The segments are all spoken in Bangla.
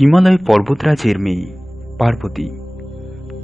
হিমালয় পর্বতরাজের মেয়ে, পার্বতী,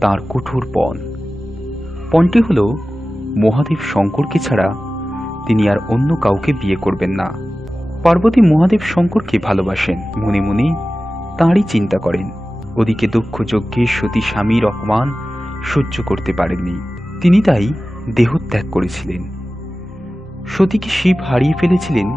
তার কঠোর পণ। পণটি হল, মহাদেব শঙ্করকে ছাড়া তিনি আর অন্য কাউকে বিয়ে করবেন না। পার্বতী মহাদেব শঙ্করকে ভালোবাসেন, মনে মনে তাঁরই চিন্তা করেন। ওদিকে দক্ষ যজ্ঞে সতী স্বামীর অপমান সহ্য করতে পারেননি। তিনি তাই দেহত্যাগ করেছিলেন। সতীকে শিব হারিয়ে ফেলেছিলেন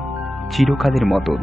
চিরকালের মতন।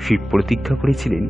শিব প্রতিজ্ঞা করেছিলেন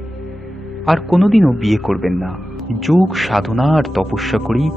আর কোনোদিনও বিয়ে করবেন না। যোগ, সাধনা আর তপস্যা করেই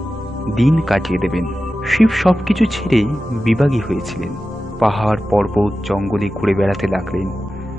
দিন কাটিয়ে দেবেন। শিব সবকিছু ছেড়ে বিভাগী হয়েছিলেন। পাহাড়, পর্বত, জঙ্গলে ঘুরে বেড়াতে লাগলেন।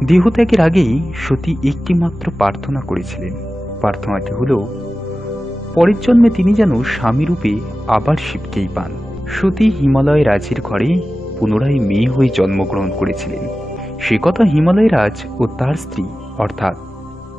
দেহত্যাগের আগেই সতী একটি মাত্র প্রার্থনা করেছিলেন। প্রার্থনাটি হল, পরের জন্মে তিনি যেন স্বামীরূপে আবার শিবকেই পান। সতী হিমালয় রাজের ঘরে পুনরায় মেয়ে হয়ে জন্মগ্রহণ করেছিলেন। সে কথা হিমালয় রাজ ও তার স্ত্রী, অর্থাৎ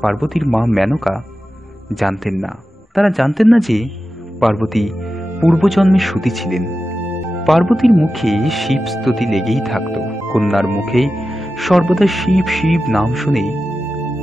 পার্বতীর মা মেনকা জানতেন না। তারা জানতেন না যে পার্বতী পূর্বজন্মে সতী ছিলেন। পার্বতীর মুখে শিব স্তুতি লেগেই থাকত। কন্যার মুখে সর্বদা শিব শিব নাম শুনে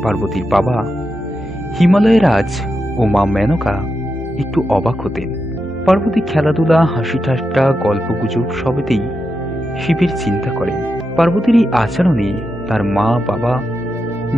পার্বতীর বাবা হিমালয় রাজ ও মা মেনকা একটু অবাক হতেন। পার্বতী খেলাধুলা হাসি ঠাট্টা গল্পগুজব সবেতেই শিবের চিন্তা করেন। পার্বতীর এই আচরণে তার মা বাবা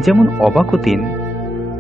যেমন অবাক হতেন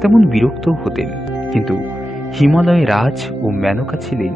তেমন বিরক্তও হতেন। কিন্তু হিমালয় রাজ ও মেনকা ছিলেন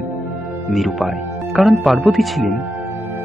নিরুপায়, কারণ পার্বতী ছিলেন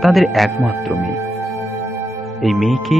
তাদের একমাত্র মেয়ে। এই মেয়েকে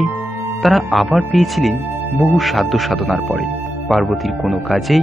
তারা আবার পেয়েছিলেন বহু সাধ্য সাধনার পরে। পার্বতীর কোনো কাজেই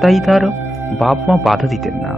তাই তার বাপ মা বাধা দিতেন না।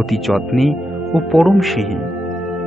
অতি যত্নে ও পরম স্নেহে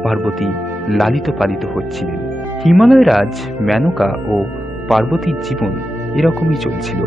পার্বতী লালিত পালিত হচ্ছিলেন। হিমালয় রাজ, মেনকা ও পার্বতীর জীবন এরকমই চলছিল।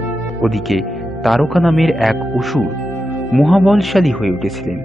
ওদিকে তারকা নামের এক অসুর মহাবলশালী হয়ে উঠেছিলেন।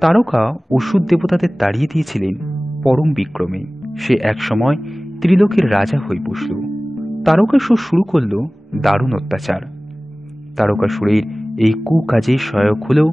তারকা অসুর দেবতাদের তাড়িয়ে দিয়েছিলেন পরম বিক্রমে। সে একসময় ত্রিলোকের রাজা হয়ে বসল। তারকাসুর শুরু করল দারুণ অত্যাচার। তারকাসুরের এই কুকাজে সহায়ক হল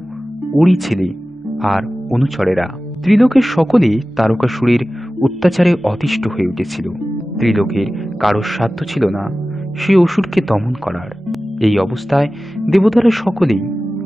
ওরই ছেলে আর অনুচরেরা। ত্রিলোকের সকলে তারকাসুরের অত্যাচারে অতিষ্ঠ হয়ে উঠেছিল। ত্রিলোকের কারোর সাধ্য ছিল না। সে অসুরকে দমন করার। এই অবস্থায় দেবতারা সকলেই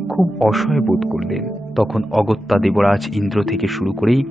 খুব অসহায় বোধ করলেন। তখন অগত্যা দেবরাজ ইন্দ্র থেকে শুরু করেই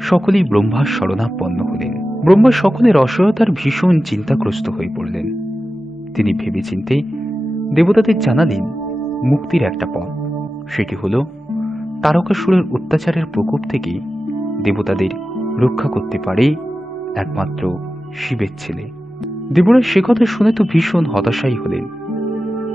সকলেই ব্রহ্মার শরণাপন্ন হলেন। ব্রহ্মা সকলের অসহায়তার ভীষণ চিন্তাগ্রস্ত হয়ে পড়লেন। তিনি ভেবেচিন্তে দেবতাদের জানালেন মুক্তির একটা পথ। সেটি হল? তারকাসুরের অত্যাচারের প্রকোপ থেকে দেবতাদের রক্ষা করতে পারে একমাত্র শিবের ছেলে। দেবরাজ সে কথা শুনে তো ভীষণ হতাশাই হলেন।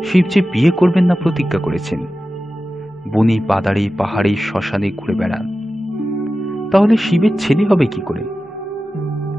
শিব যে বিয়ে করবেন না প্রতিজ্ঞা করেছেন। বনে, বাদারে, পাহাড়ে, শ্মশানে ঘুরে বেড়ান। তাহলে শিবের ছেলে হবে কি করে?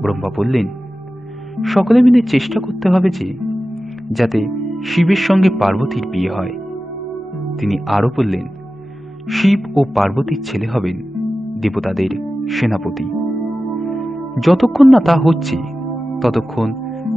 ব্রহ্মা বললেন, সকলে মিলে চেষ্টা করতে হবে যে, যাতে শিবের সঙ্গে পার্বতীর বিয়ে হয়। তিনি আরও বললেন, শিব ও পার্বতীর ছেলে হবেন দেবতাদের সেনাপতি। যতক্ষণ না তা হচ্ছে, ততক্ষণ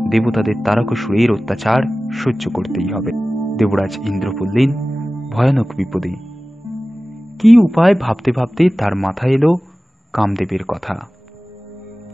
দেবতাদের তারকসুরের অত্যাচার সহ্য করতেই হবে। দেবরাজ ইন্দ্র বললেন, ভয়ানক বিপদে। কি উপায় ভাবতে ভাবতে তার মাথায় এলো কামদেবের কথা।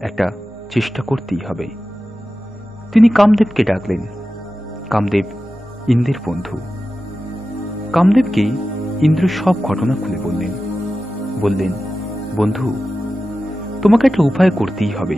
একটা চেষ্টা করতেই হবে। তিনি কামদেবকে ডাকলেন, কামদেব, ইন্দ্রের বন্ধু। কামদেবকে ইন্দ্র সব ঘটনা খুলে বললেন বললেন, বন্ধু, তোমাকে একটা উপায় করতেই হবে।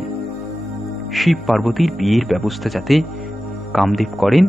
শিব পার্বতীর বিয়ের ব্যবস্থা যাতে কামদেব করেন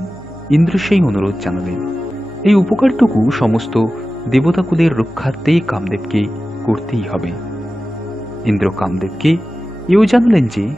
ইন্দ্র সেই অনুরোধ জানালেন। এই উপকারটুকু সমস্ত দেবতাকুলের রক্ষার্থে কামদেবকে করতেই হবে। ইন্দ্র কামদেবকে এও জানালেন যে,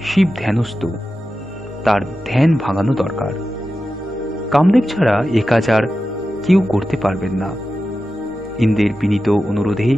শিব ধ্যানস্থ, তার ধ্যান ভাঙানো দরকার। কামদেব ছাড়া এ কাজ আর কেউ করতে পারবেন না। ইন্দ্রের বিনীত অনুরোধে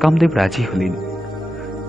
কামদেব রাজি হলেন।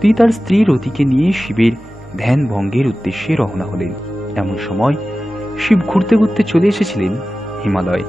তিনি তার স্ত্রী রতিকে নিয়ে শিবের ধ্যান ভঙ্গের উদ্দেশ্যে রওনা হলেন। এমন সময় শিব ঘুরতে ঘুরতে চলে এসেছিলেন হিমালয়।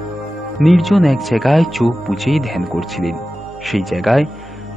নির্জন এক জায়গায় চোখ বুঝে ধ্যান করছিলেন। সেই জায়গায়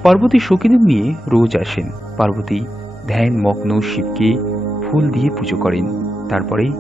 পার্বতী সখীদের নিয়ে রোজ আসেন। পার্বতী ধ্যান মগ্ন শিবকে ফুল দিয়ে পুজো করেন, তারপরে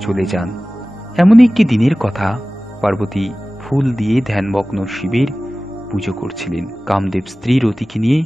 চলে যান। এমন একটি দিনের কথা পার্বতী ফুল দিয়ে ধ্যানমগ্ন শিবের পুজো করছিলেন। কামদেব স্ত্রী রতিকে নিয়ে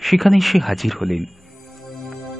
সেখানে এসে হাজির হলেন।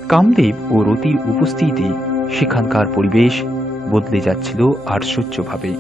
কামদেব ও রতির উপস্থিতিতে সেখানকার পরিবেশ বদলে যাচ্ছিল আশ্চর্যভাবে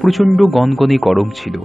প্রচণ্ড গনগনে গরম ছিল।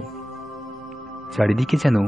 চারিদিকে যেন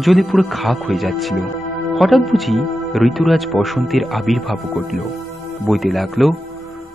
জ্বলে পুরো খাক হয়ে যাচ্ছিল। হঠাৎ বুঝি ঋতুরাজ বসন্তের আবির্ভাব ঘটল। বইতে লাগল,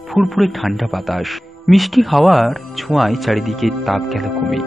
ফুরফুরে ঠান্ডা বাতাস। মিষ্টি হাওয়ার ছোঁয়ায় চারিদিকে তাপ গেল কমে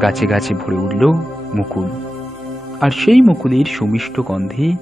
গাছে গাছে ভরে উঠল মুকুল। আর সেই মুকুলের সুমিষ্ট গন্ধে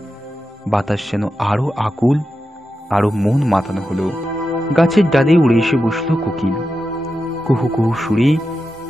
বাতাস যেন আরও আকুল, আরও মন মাতানো হলো। গাছের ডালে উড়ে এসে বসল কোকিল। কুহু কুহু সুরে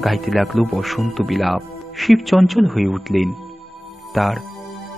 গাইতে লাগল বসন্ত বিলাপ। শিব চঞ্চল হয়ে উঠলেন। তার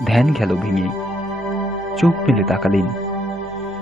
ধ্যান গেল ভেঙে। চোখ মেলে তাকালেন।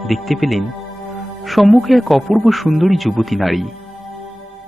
দেখতে পেলেন সম্মুখে এক অপূর্ব সুন্দরী যুবতী নারী।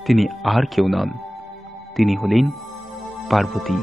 তিনি আর কেউ নন। তিনি হলেন পার্বতী।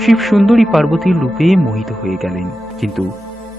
শিব সুন্দরী পার্বতীর রূপে মোহিত হয়ে গেলেন। কিন্তু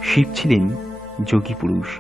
শিব ছিলেন যোগী পুরুষ।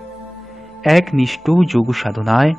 এক নিষ্ঠ যোগ সাধনায়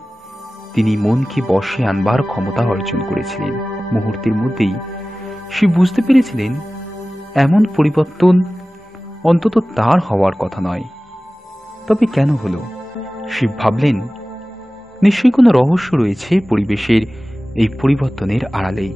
তিনি মনকে বশে আনবার ক্ষমতা অর্জন করেছিলেন। মুহূর্তের মধ্যেই শিব বুঝতে পেরেছিলেন, এমন পরিবর্তন অন্তত তার হওয়ার কথা নয়। তবে কেন হলো? শিব ভাবলেন, নিশ্চয়ই কোনো রহস্য রয়েছে পরিবেশের এই পরিবর্তনের আড়ালে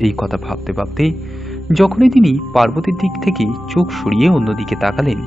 এই কথা ভাবতে ভাবতে যখনই তিনি পার্বতীর দিক থেকে চোখ সরিয়ে অন্যদিকে তাকালেন,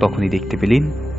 তখনই দেখতে পেলেন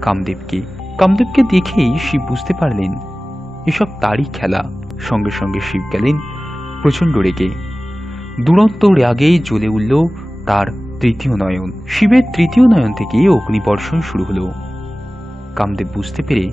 কামদেবকে। কামদেবকে দেখেই শিব বুঝতে পারলেন, এসব তারই খেলা। সঙ্গে সঙ্গে শিব গেলেন প্রচণ্ড রেগে। দুরন্ত রাগে জ্বলে উঠল তার তৃতীয় নয়ন। শিবের তৃতীয় নয়ন থেকে অগ্নিবর্ষণ শুরু হলো। কামদেব বুঝতে পেরে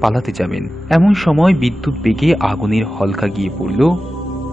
পালাতে যাবেন। এমন সময় বিদ্যুৎ বেগে আগুনের হলকা গিয়ে পড়ল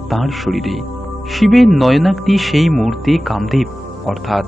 তার শরীরে। শিবের নয়নাগ্নি সেই মুহূর্তে কামদেব অর্থাৎ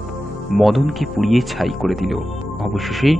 মদনকে পুড়িয়ে ছাই করে দিল। অবশেষে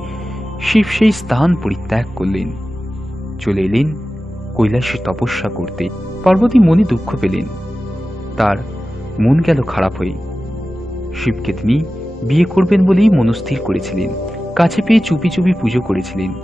শিব সেই স্থান পরিত্যাগ করলেন। চলে এলেন কৈলাসে তপস্যা করতে। পার্বতী মনে দুঃখ পেলেন। তার মন গেল খারাপ হয়ে। শিবকে তিনি বিয়ে করবেন বলেই মনস্থির করেছিলেন। কাছে পেয়ে চুপি চুপি পুজো করেছিলেন।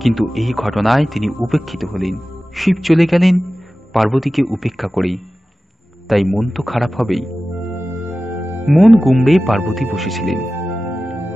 কিন্তু এই ঘটনায় তিনি উপেক্ষিত হলেন। শিব চলে গেলেন পার্বতীকে উপেক্ষা করে তাই মন তো খারাপ হবেই। মন গুমড়ে পার্বতী বসেছিলেন।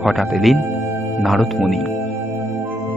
হঠাৎ এলেন নারদমণি।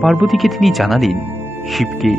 পার্বতীকে তিনি জানালেন, শিবকে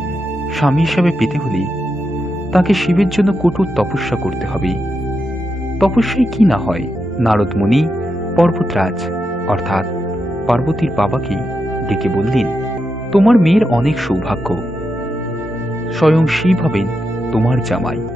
স্বামী হিসাবে পেতে হলে তাকে শিবের জন্য কঠোর তপস্যা করতে হবে। তপস্যায় কি না হয়, নারদমণি পর্বতরাজ, অর্থাৎ পার্বতীর বাবাকে ডেকে বললেন, তোমার মেয়ের অনেক সৌভাগ্য। স্বয়ং শিব হবেন তোমার জামাই।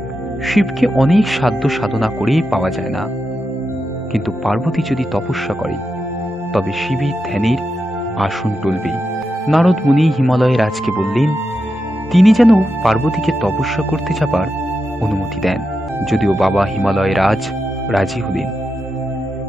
শিবকে অনেক সাধ্য সাধনা করে পাওয়া যায় না। কিন্তু পার্বতী যদি তপস্যা করে, তবে শিবের ধ্যানের আসন টলবে নারদ মুনি হিমালয়ের রাজকে বললেন, তিনি যেন পার্বতীকে তপস্যা করতে যাবার অনুমতি দেন, যদিও বাবা হিমালয় রাজ রাজি হলেন।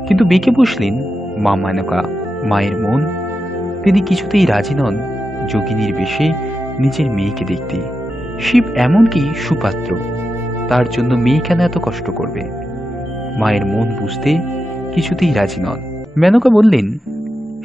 কিন্তু বেঁকে বসলেন মা মানকা, মায়ের মন। তিনি কিছুতেই রাজি নন যোগিনীর বেশে নিজের মেয়েকে দেখতে। শিব এমনকি সুপাত্র, তার জন্য মেয়ে কেন এত কষ্ট করবে? মায়ের মন বুঝতে কিছুতেই রাজি নন। মেনকা বললেন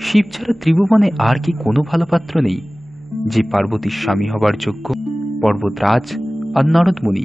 শিব ছাড়া ত্রিভুবনে আর কি কোনো ভালো পাত্র নেই। যে পার্বতীর স্বামী হবার যোগ্য পর্বতরাজ আর নারদমণি।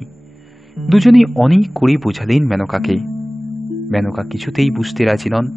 দুজনেই অনেক করে বোঝালেন মেনকাকে। মেনকা কিছুতেই বুঝতে রাজি নন।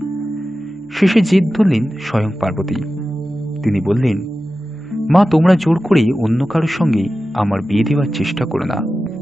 শেষে জেদ ধরলেন স্বয়ং পার্বতী। তিনি বললেন, মা, তোমরা জোর করে অন্য কারোর সঙ্গে আমার বিয়ে দেওয়ার চেষ্টা করো না।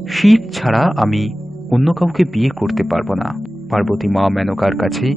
শিব ছাড়া আমি অন্য কাউকে বিয়ে করতে পারব না। পার্বতী মা মেনকার কাছে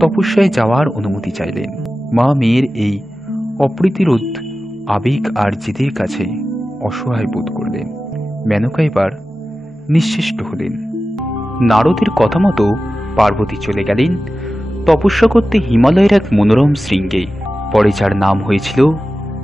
তপস্যায় যাওয়ার অনুমতি চাইলেন। মা মেয়ের এই অপ্রীতিরোধ আবেগ আর জেদের কাছে অসহায় বোধ করলেন। মেনকা এবার নিঃশেষ্ট হলেন। নারদের কথা মতো পার্বতী চলে গেলেন। তপস্যা করতে হিমালয়ের এক মনোরম শৃঙ্গে। পরে যার নাম হয়েছিল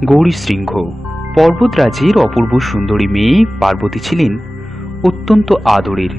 গৌরী শৃঙ্গ পর্বতরাজের অপূর্ব সুন্দরী মেয়ে পার্বতী ছিলেন অত্যন্ত আদরের।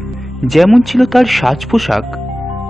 যেমন ছিল তার সাজ পোশাক,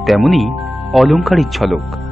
তেমনি অলঙ্কারের ঝলক।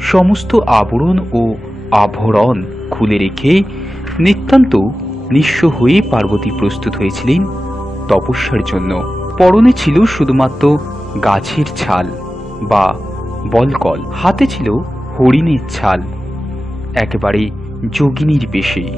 সমস্ত আবরণ ও আভরণ খুলে রেখে নিতান্ত নিঃস্ব হয়ে পার্বতী প্রস্তুত হয়েছিলেন তপস্যার জন্য। পরনে ছিল শুধুমাত্র গাছের ছাল বা বলকল। হাতে ছিল হরিণের ছাল, একেবারে যোগিনীর বেশে।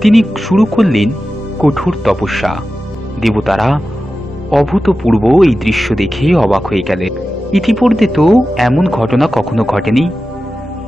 তিনি শুরু করলেন কঠোর তপস্যা। দেবতারা অভূতপূর্ব এই দৃশ্য দেখে অবাক হয়ে গেলেন। ইতিপূর্বে তো এমন ঘটনা কখনো ঘটেনি।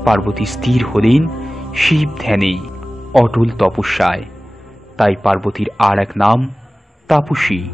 পার্বতী স্থির হলেন, শিব ধ্যানে অটল তপস্যায়। তাই পার্বতীর আর এক নাম তাপসী।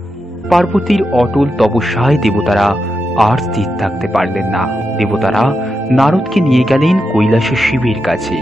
পার্বতীর অটল তপস্যায় দেবতারা আর স্থির থাকতে পারলেন না। দেবতারা নারদকে নিয়ে গেলেন কৈলাসে শিবের কাছে।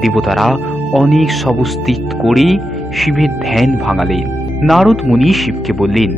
দেবতারা অনেক সবস্থিত করে শিবের ধ্যান ভাঙালেন। নারদ মুনি শিবকে বললেন,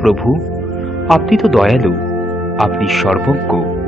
প্রভু, আপনি তো দয়ালু, আপনি সর্বজ্ঞ।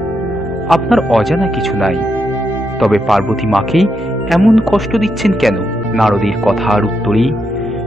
আপনার অজানা কিছু নাই। তবে পার্বতী মাকে এমন কষ্ট দিচ্ছেন কেন? নারদের কথার উত্তরে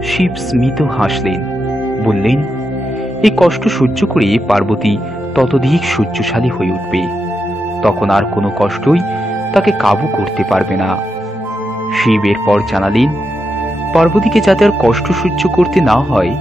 শিব স্মিত হাসলেন। বললেন এই কষ্ট সহ্য করে পার্বতী ততধিক সহ্যশালী হয়ে উঠবে। তখন আর কোনো কষ্টই তাকে কাবু করতে পারবে না। শিব এরপর জানালেন, পার্বতীকে যাতে আর কষ্ট সহ্য করতে না হয়,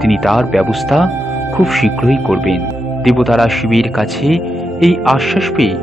তিনি তার ব্যবস্থা খুব শীঘ্রই করবেন। দেবতারা শিবের কাছে এই আশ্বাস পেয়ে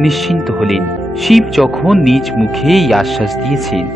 নিশ্চিন্ত হলেন। শিব যখন নিজ মুখে এই আশ্বাস দিয়েছেন,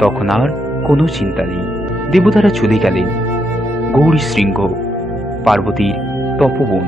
তখন আর কোনো চিন্তা নেই। দেবতারা চলে গেলেন। গৌরী শৃঙ্গ পার্বতীর তপবন,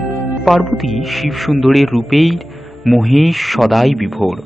পার্বতী শিব সুন্দরের রূপেই মোহে সদাই বিভোর।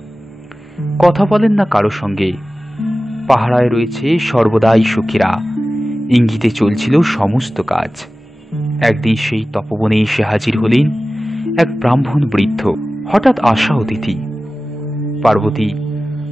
কথা বলেন না কারও সঙ্গে। পাহারায় রয়েছে সর্বদাই সখীরা। ইঙ্গিতে চলছিল সমস্ত কাজ। একদিন সেই তপবনে এসে হাজির হলেন এক ব্রাহ্মণ বৃদ্ধ। হঠাৎ আশা অতিথি। পার্বতী,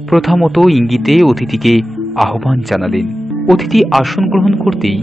প্রথমত ইঙ্গিতে অতিথিকে আহ্বান জানালেন। অতিথি আসন গ্রহণ করতেই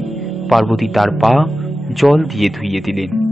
পার্বতী তার পা জল দিয়ে ধুইয়ে দিলেন।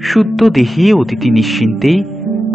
শুদ্ধ দেহে অতিথি নিশ্চিন্তে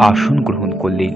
আসন গ্রহণ করলেন।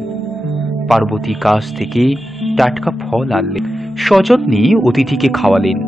পার্বতী কাছ থেকে টাটকা ফল আনলেন। সযত্নে অতিথিকে খাওয়ালেন।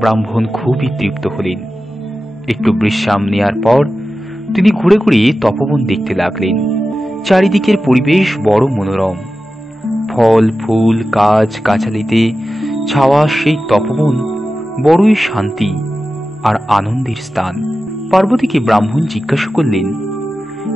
ব্রাহ্মণ খুবই তৃপ্ত হলেন। একটু বিশ্রাম নেয়ার পর তিনি ঘুরে ঘুরে তপবন দেখতে লাগলেন। চারিদিকের পরিবেশ বড় মনোরম। ফল, ফুল, গাছ, গাছালিতে ছাওয়া সেই তপবন বড়ই শান্তি আর আনন্দের স্থান। পার্বতীকে ব্রাহ্মণ জিজ্ঞাসা করলেন,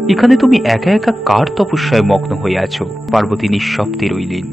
এখানে তুমি একা একা কার তপস্যায় মগ্ন হয়ে আছো? পার্বতী নিঃশব্দে রইলেন।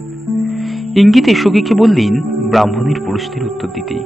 ইঙ্গিতে সখীকে বললেন, ব্রাহ্মণের পুরুষদের উত্তর দিতে।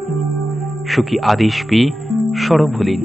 সখী আদেশ পেয়ে সরব হলেন।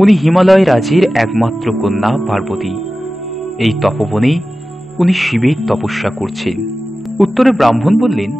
উনি হিমালয় রাজের একমাত্র কন্যা পার্বতী। এই তপবনে উনি শিবের তপস্যা করছেন। উত্তরে ব্রাহ্মণ বললেন,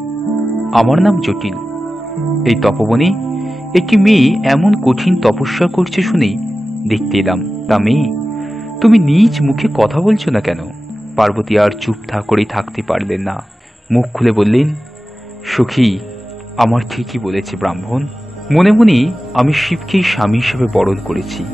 আমার নাম জটিল। এই তপবনে একটি মেয়ে এমন কঠিন তপস্যা করছে শুনে দেখতে এলাম। তা মেয়ে, তুমি নিজ মুখে কথা বলছো না কেন? পার্বতী আর চুপ থা করে থাকতে পারলেন না। মুখ খুলে বললেন, সখী, আমার ঠিকই বলেছে ব্রাহ্মণ। মনে মনে আমি শিবকেই স্বামী হিসেবে বরণ করেছি।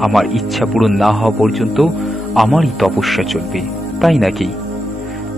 আমার ইচ্ছা পূরণ না হওয়া পর্যন্ত আমারই তপস্যা চলবে। তাই নাকি?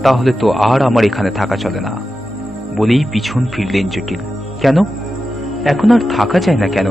তাহলে তো আর আমার এখানে থাকা চলে না। বলেই পিছন ফিরলেন জটিল। কেন? এখন আর থাকা যায় না কেন?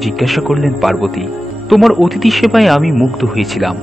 জিজ্ঞাসা করলেন পার্বতী, তোমার অতিথি সেবায় আমি মুগ্ধ হয়েছিলাম।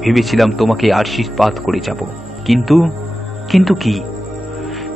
ভেবেছিলাম তোমাকে আশীর্বাদ করে যাব। কিন্তু কিন্তু কি?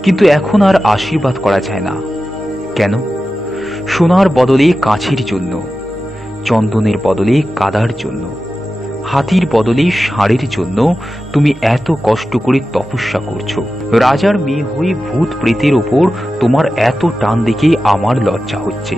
কিন্তু এখন আর আশীর্বাদ করা যায় না। কেন? সোনার বদলে কাছের জন্য, চন্দনের বদলে কাদার জন্য। হাতির বদলে ষাঁড়ের জন্য তুমি এত কষ্ট করে তপস্যা করছ। রাজার মেয়ে হয়ে ভূত প্রেতের ওপর তোমার এত টান দেখে আমার লজ্জা হচ্ছে।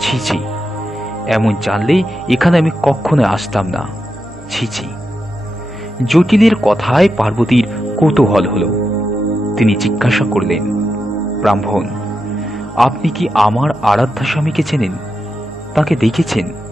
ছি এমন জানলে এখানে আমি কখনো আসতাম না। ছি, জটিলের কথায় পার্বতীর কৌতূহল হলো। তিনি জিজ্ঞাসা করলেন, ব্রাহ্মণ, আপনি কি আমার আরাধ্যা স্বামীকে চেনেন? তাকে দেখেছেন?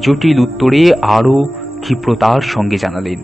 জটিল উত্তরে আরও ক্ষিপ্রতার সঙ্গে জানালেন।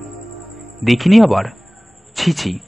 দেখিনি আবার। ছি ছি।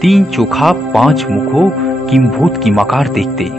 তিন চোখা, পাঁচ মুখ, কিম্ভূত, কিমাকার দেখতে।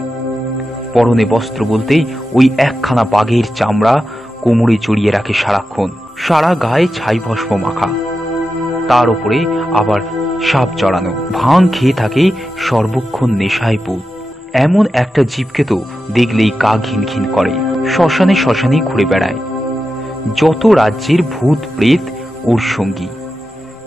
পরনে বস্ত্র বলতে ওই একখানা বাঘের চামড়া কোমরে জড়িয়ে রাখে সারাক্ষণ। সারা গায়ে ছাই ভস্ম মাখা। তার উপরে আবার সাপ চড়ানো। ভাং খেয়ে থাকে সর্বক্ষণ নেশায় পুত। এমন একটা জীবকে তো দেখলেই কা ঘিন ঘিন করে। শ্মশানে শ্মশানে ঘুরে বেড়ায়। যত রাজ্যের ভূত, প্রেত, ওর সঙ্গী।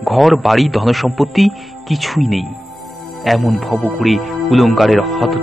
ঘর, বাড়ি, ধনসম্পত্তি কিছুই নেই। এমন ভব করে উলঙ্কারের হত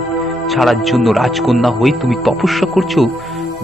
ছাড়ার জন্য রাজকন্যা হয়ে তুমি তপস্যা করছ,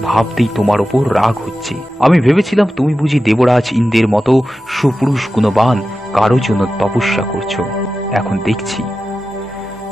ভাবতেই তোমার ওপর রাগ হচ্ছে। আমি ভেবেছিলাম তুমি বুঝি দেবরাজ ইন্দ্রের মতো সুপুরুষ গুণবান কারও জন্য তপস্যা করছ। এখন দেখছি।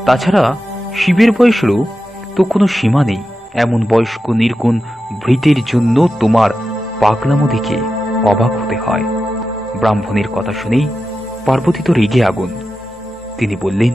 তাছাড়া শিবের বয়সেরও তো কোনো সীমা নেই। এমন বয়স্ক নির্গুণ ভৃতের জন্য তোমার পাগলামো দেখে অবাক হতে হয়। ব্রাহ্মণের কথা শুনেই পার্বতী তো রেগে আগুন। তিনি বললেন,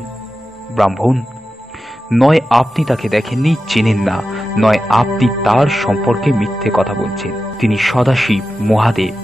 ব্রাহ্মণ, নয় আপনি তাকে দেখেননি, চেনেন না। নয় আপনি তার সম্পর্কে মিথ্যে কথা বলছেন। তিনি সদাশিব, মহাদেব।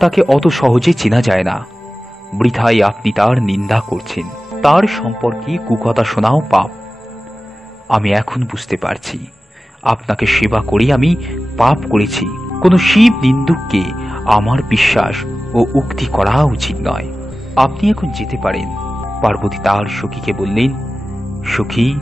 তাকে অত সহজে চেনা যায় না। বৃথায় আপনি তার নিন্দা করছেন। তার সম্পর্কে কুকথা শোনাও পাপ। আমি এখন বুঝতে পারছি। আপনাকে সেবা করে আমি, পাপ করেছি। কোনো শিব নিন্দুককে আমার বিশ্বাস ও উক্তি করা উচিত নয়। আপনি এখন যেতে পারেন। পার্বতী তার সখীকে বললেন, সখী,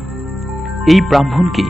এই ব্রাহ্মণকে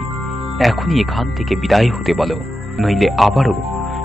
এখনই এখান থেকে বিদায় হতে বলো, নইলে আবারও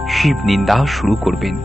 শিব নিন্দা শুরু করবেন।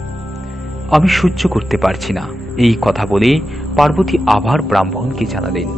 আমি সহ্য করতে পারছি না। এই কথা বলে পার্বতী আবার ব্রাহ্মণকে জানালেন।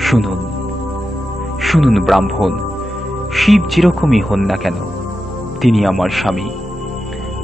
শুনুন শুনুন ব্রাহ্মণ, শিব যেরকমই হন না কেন, তিনি আমার স্বামী।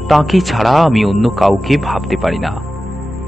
তাকে ছাড়া আমি অন্য কাউকে ভাবতে পারি না,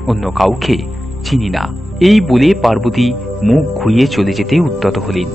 অন্য কাউকে চিনি না। এই বলে পার্বতী মুখ ঘুরিয়ে চলে যেতে উদ্যত হলেন।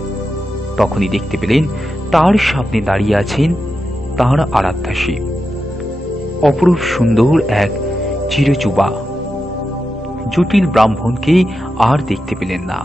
তখনই দেখতে পেলেন তার সামনে দাঁড়িয়ে আছেন তাঁর আরাধ্যা শিব। অপরূপ সুন্দর এক চিরচুবা জটিল ব্রাহ্মণকে আর দেখতে পেলেন না।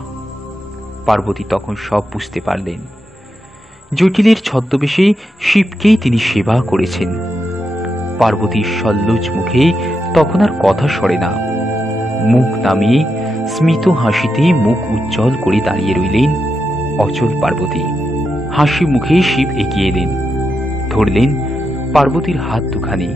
পার্বতী তখন সব বুঝতে পারলেন। জটিলের ছদ্মবেশে শিবকেই তিনি সেবা করেছেন। পার্বতীর সল্লজ মুখে তখন আর কথা সরে না। মুখ নামিয়ে স্মিত হাসিতে মুখ উজ্জ্বল করে দাঁড়িয়ে রইলেন অচল পার্বতী। হাসি মুখে শিব এগিয়ে এলেন, ধরলেন পার্বতীর হাত দুখানি।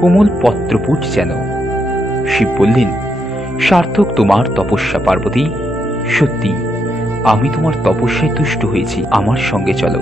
কোমল পত্রপুট যেন। শিব বললেন, সার্থক তোমার তপস্যা পার্বতী। সত্যি, আমি তোমার তপস্যায় তুষ্ট হয়েছি, আমার সঙ্গে চলো।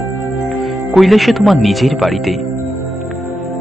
কৈলাসে তোমার নিজের বাড়িতে।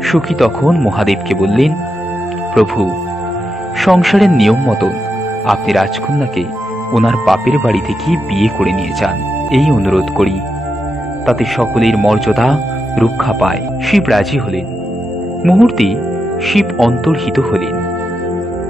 সখী তখন মহাদেবকে বললেন, প্রভু, সংসারের নিয়ম মতন আপনি রাজকন্যাকে ওনার বাপের বাড়ি থেকে বিয়ে করে নিয়ে যান। এই অনুরোধ করি। তাতে সকলের মর্যাদা, রক্ষা পায়। শিব রাজি হলেন। মুহূর্তে শিব অন্তর্হিত হলেন।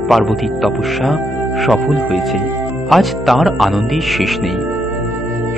পার্বতীর তপস্যা সফল হয়েছে। আজ তার আনন্দের শেষ নেই।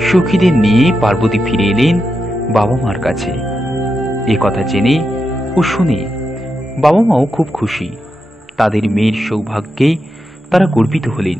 সুখীদের নিয়ে পার্বতী ফিরে এলেন বাবা মার কাছে। এ কথা জেনে ও শুনে বাবা মাও খুব খুশি। তাদের মেয়ের সৌভাগ্যে তারা গর্বিত হলেন।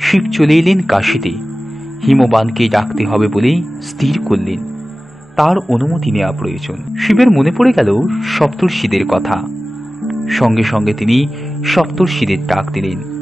শিব চলে এলেন কাশিতে। হিমবানকে ডাকতে হবে বলে স্থির করলেন। তার অনুমতি নেওয়া প্রয়োজন। শিবের মনে পড়ে গেল সপ্তর্ষিদের কথা। সঙ্গে সঙ্গে তিনি সপ্তর্ষিদের ডাক দিলেন।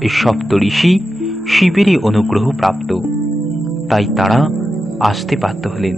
এই সপ্তঋষি শিবেরই অনুগ্রহ প্রাপ্ত। তাই তারা আসতে বাধ্য হলেন।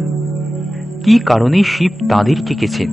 কি কারণে শিব তাঁদের ডেকেছেন,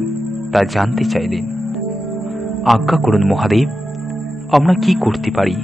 তা জানতে চাইলেন। আজ্ঞা করুন মহাদেব, আমরা কি করতে পারি?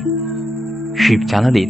শিব জানালেন,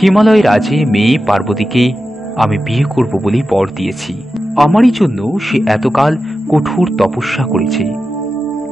হিমালয় রাজে মেয়ে পার্বতীকে আমি বিয়ে করব বলে বর দিয়েছি। আমারই জন্য সে এতকাল কঠোর তপস্যা করেছে।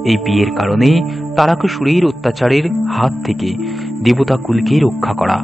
এই বিয়ের কারণে তারাকসুরের অত্যাচারের হাত থেকে দেবতা কুলকে রক্ষা করা।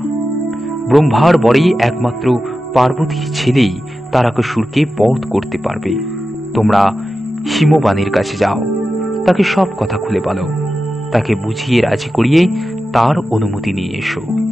ব্রহ্মার বরে একমাত্র পার্বতীর ছেলেই তারাকসুরকে বধ করতে পারবে। তোমরা হিমবানের কাছে যাও, তাকে সব কথা খুলে বলো, তাকে বুঝিয়ে রাজি করিয়ে তার অনুমতি নিয়ে এসো।